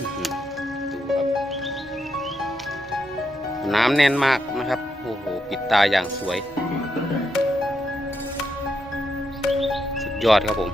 ดูครับ น้ำแน่นมากนะครับ โอ้โห ปิดตาอย่างสวย สุดยอดครับผม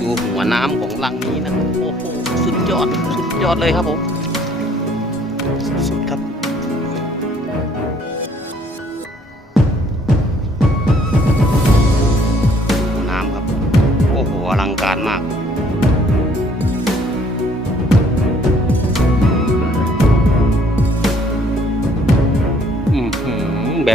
ดูหัวน้ำของลังนี้นะโอ้โห สุดยอด สุดยอดเลยครับผม สุดครับ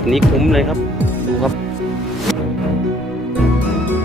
แบบนี้คุ้มเลยครับ ดูครับ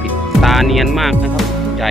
ปิดตาเนียนมากนะครับ ใหญ่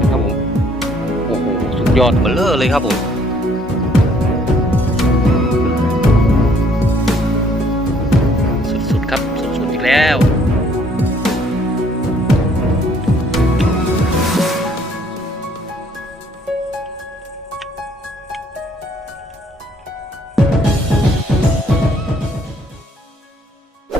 นะครับผม โอ้โห สุดยอดเบลเลอร์เลยครับผม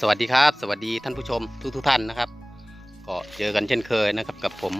สวัสดีครับ สวัสดีท่านผู้ชมทุกทุกท่านนะครับ ก็เจอกันเช่นเคยนะครับ กับผม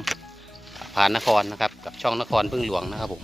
พานนครนะครับ กับช่องนครพึ่งหลวงนะครับผม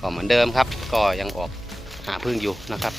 ก็เหมือนเดิมครับ ก็ยังออกหาพึ่งอยู่นะครับ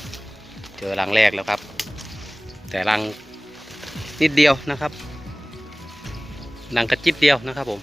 เจอรังแรกแล้วครับ แต่รังนิดเดียวนะครับรังกระจิบเดียวนะครับผม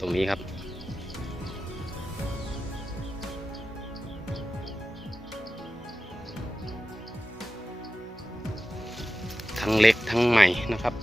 ตรงนี้ครับ ทั้งเล็กทั้งใหม่นะครับ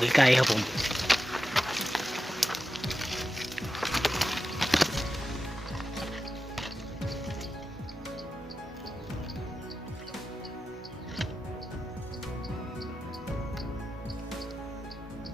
ดูใกล้ๆครับผม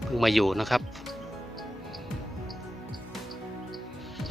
เพิ่งมาอยู่นะครับ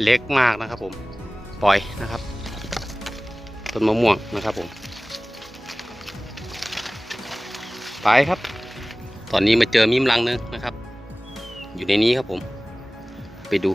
เล็กมากนะครับผม ปล่อยนะครับ ต้นมะม่วงนะครับผม ไปครับ ตอนนี้มาเจอมิมลังนึงนะครับ อยู่ในนี้ครับผม ไปดู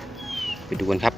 ไปดูกันครับ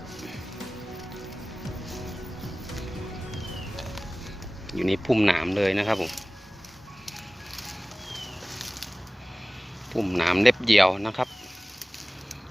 อยู่ในพุ่มหนามเลยนะครับผม พุ่มหนามเล็บเดี่ยวนะครับ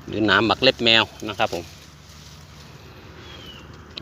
หรือหนามหมักเล็บแมวนะครับผม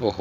โอ้โห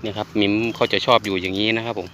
เนี่ยครับมิมเขาจะชอบอยู่อย่างนี้นะครับผม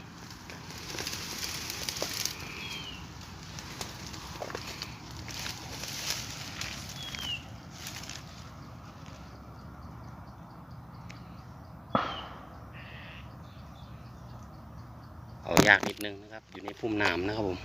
เอายากนิดนึงนะครับ อยู่ในพุ่มน้ำนะครับผม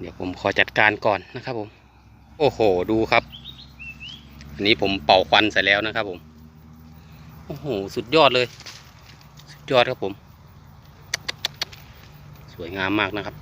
เดี๋ยวผมขอจัดการก่อนนะครับผม โอ้โห ดูครับ อันนี้ผมเป่าควันใส่แล้วนะครับผม โอ้โห สุดยอดเลย สุดยอดครับผม สวยงามมากนะครับ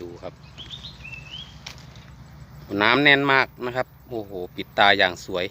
ดูครับ น้ำแน่นมากนะครับ โอ้โห ปิดตาอย่างสวย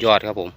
ดยอดครับผม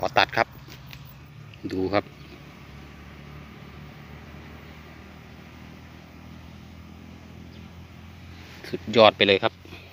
ขอตัดครับ ดูครับสุดยอดไปเลยครับ อือหือ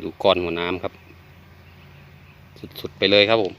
ดูก้อนหัวน้ำครับ สุด ๆ ไปเลยครับผม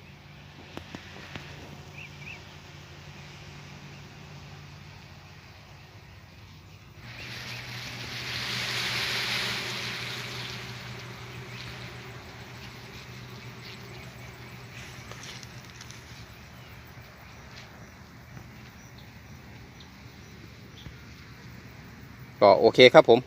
ก็โอเคครับผม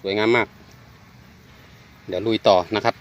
สวยงามมาก เดี๋ยวลุยต่อนะครับ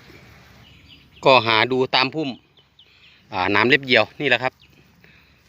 ก็หาดูตามพุ่มอ่าน้ำเล็บเหยี่ยวนี่แหละครับ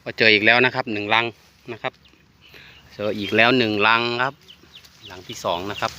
ก็เจออีกแล้วนะครับหนึ่งลังนะครับ เจออีกแล้วหนึ่งลังครับลังที่สองนะครับ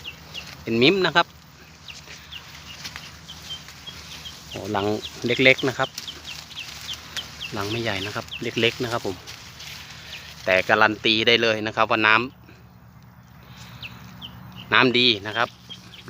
เป็นมิมนะครับโอ้ลังเล็กๆนะครับลังไม่ใหญ่นะครับ เล็กๆนะครับผม แต่การันตีได้เลยนะครับว่าน้ำน้ำดีนะครับ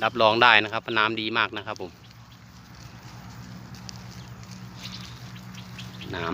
รับรองได้นะครับน้ำดีมากนะครับผมน้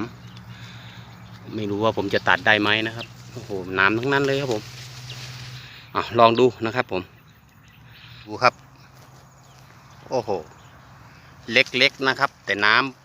ำไม่รู้ว่าผมจะตัดได้ไหมนะครับโอ้โหน้ำทั้งนั้นเลยครับผมอลองดูนะครับผม ดูครับ โอ้โห เล็กๆนะครับ แต่น้ำ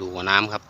ดูน้ำครับ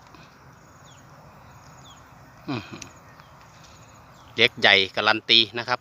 เล็กใหญ่การันตีนะครับ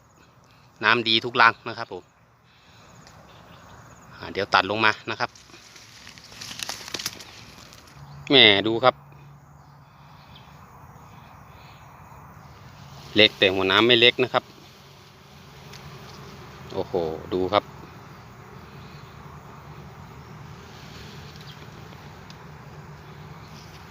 น้ำดีทุกรังนะครับผมเดี๋ยวตัดลงมานะครับแหม่ดูครับ เล็กแต่หัวน้ำไม่เล็กนะครับ โอ้โห ดูครับ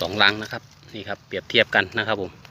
สองลังนะครับ นี่ครับ เปรียบเทียบกันนะครับผม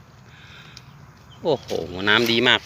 โอ้โห น้ำดีมาก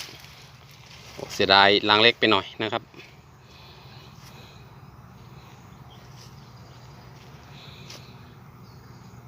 เสียดายลังเล็กไปหน่อยนะครับ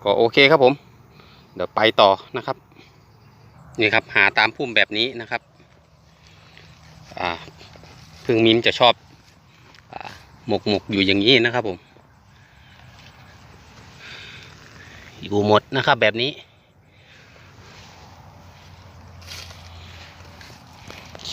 ก็โอเคครับผม เดี๋ยวไปต่อนะครับ นี่ครับหาตามพุ่มแบบนี้นะครับพึ่งมิมจะชอบอหมกหมกอยู่อย่างนี้นะครับผม อยู่หมดนะครับแบบนี้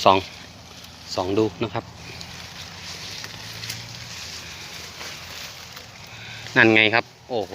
สองสองดูนะครับ นั่นไงครับ โอ้โห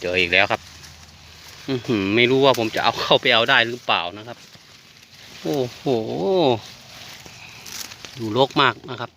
เจออีกแล้วครับอือหือไม่รู้ว่าผมจะเอาเข้าไปเอาได้หรือเปล่านะครับ โอ้โหอยู่โลกมากนะครับ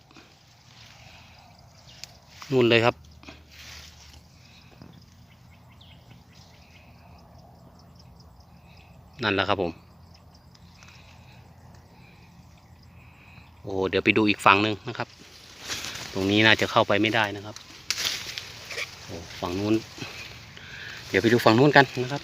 นู่นเลยครับ นั่นแหละครับผม โอ้เดี๋ยวไปดูอีกฝั่งหนึ่งนะครับ ตรงนี้น่าจะเข้าไปไม่ได้นะครับโอ้ฝั่งนู้น เดี๋ยวไปดูฝั่งนู้นกันนะครับ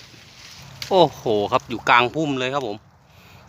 โอ้โหครับอยู่กลางพุ่มเลยครับผม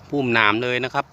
พุ่มหนามเลยนะครับ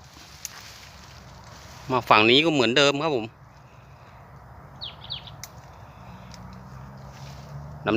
มาฝั่งนี้ก็เหมือนเดิมครับผม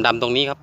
ดำๆตรงนี้ครับ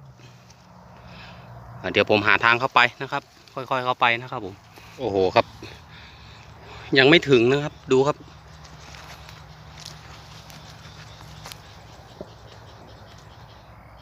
เดี๋ยวผมหาทางเข้าไปนะครับ ค่อยๆเข้าไปนะครับผม โอ้โหครับ ยังไม่ถึงนะครับ ดูครับ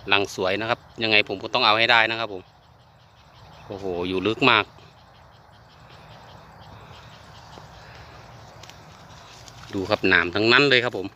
หลังสวยนะครับ ยังไงผมก็ต้องเอาให้ได้นะครับผม โอ้โห อยู่ลึกมาก ดูครับหนามทั้งนั้นเลยครับผม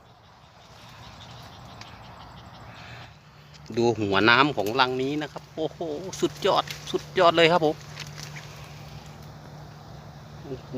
ดูหัวน้ำของลังนี้นะครับ โอ้โห สุดยอด สุดยอดเลยครับผม อ้โห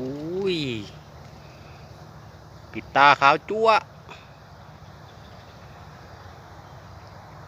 ปิดตาขาวจั๊ว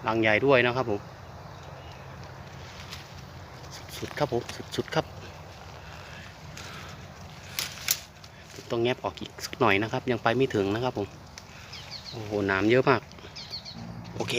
ลังใหญ่ด้วยนะครับผม สุดๆครับผม สุดๆครับ ต้องแงบออกอีกสักหน่อยนะครับ ยังไปไม่ถึงนะครับผม โอ้โหนามเยอะมาก โอเค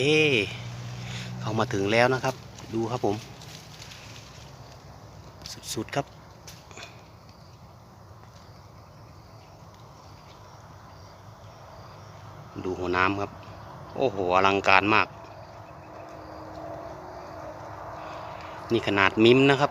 เข้ามาถึงแล้วนะครับ ดูครับผม สุดๆครับำครับ โอ้โหอลังการมาก นี่ขนาดมิมนะครับ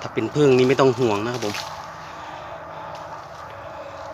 ถ้าเป็นพึ่งนี่ไม่ต้องห่วงนะครับผม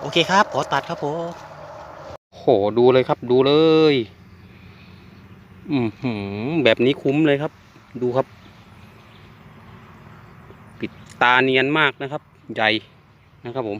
โอเคครับ ขอตัดครับผมโหดูเลยครับ ดูเลย อืมหืมแบบนี้คุ้มเลยครับ ดูครับ ปิดตาเนียนมากนะครับ ใหญ่นะครับผม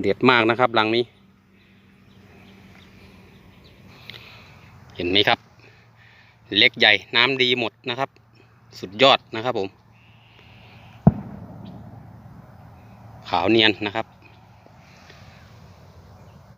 เด็ดมากนะครับหลังนี้ เห็นไหมครับ เล็กใหญ่น้ำดีหมดนะครับ สุดยอดนะครับผม ขาวเนียนนะครับ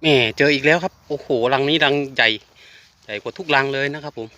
แม่เจออีกแล้วครับ โอ้โหรังนี้รังใหญ่ใหญ่กว่าทุกรังเลยนะครับผม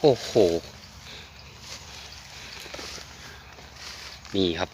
โอ้โห นี่ครับ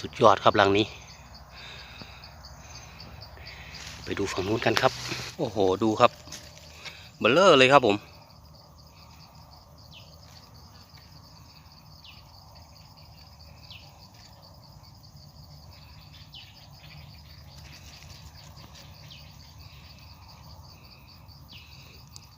สุดยอดครับหลังนี้ ไปดูฝั่งนู้นกันครับ โอ้โห ดูครับเบลเลอร์เลยครับผม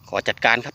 ขอจัดการครับ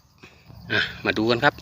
มาดูกันครับ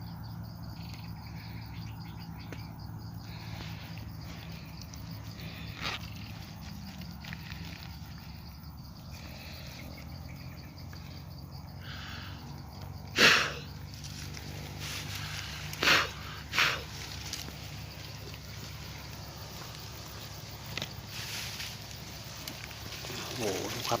โอ้โหดูครับ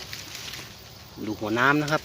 ดู หัวน้ำนะครับ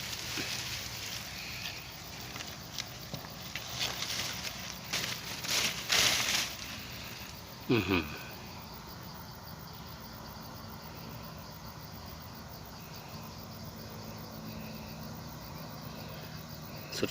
อือหือ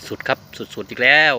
สุดๆครับ สุดๆอีกแล้ว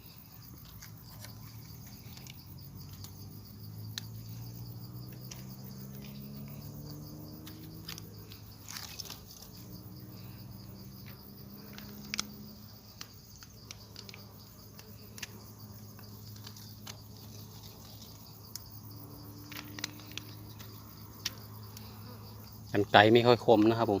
กันไกลไม่ค่อยคมนะครับผม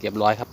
เรียบร้อยครับ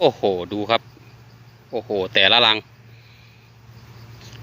โอ้โห ดูครับ โอ้โห แต่ละลัง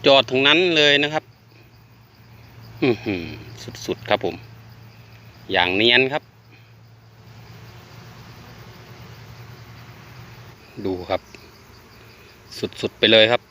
จอดทั้งนั้นเลยนะครับอือหือสุดๆครับผม อย่างเนียนครับ ดูครับ สุดๆไปเลยครับ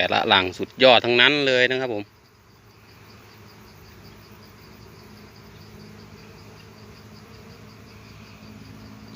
แต่ละหลังสุดยอดทั้งนั้นเลยนะครับผม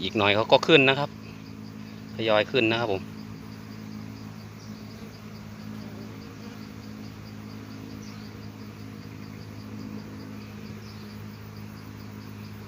อีกหน่อยเขาก็ขึ้นนะครับทยอยขึ้นนะครับผม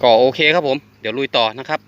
ก็โอเคครับผม เดี๋ยวลุยต่อนะครับ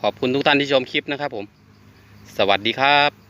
ขขอบคุณทุกท่านที่ชมคลิปนะครับผม สวัสดีครับ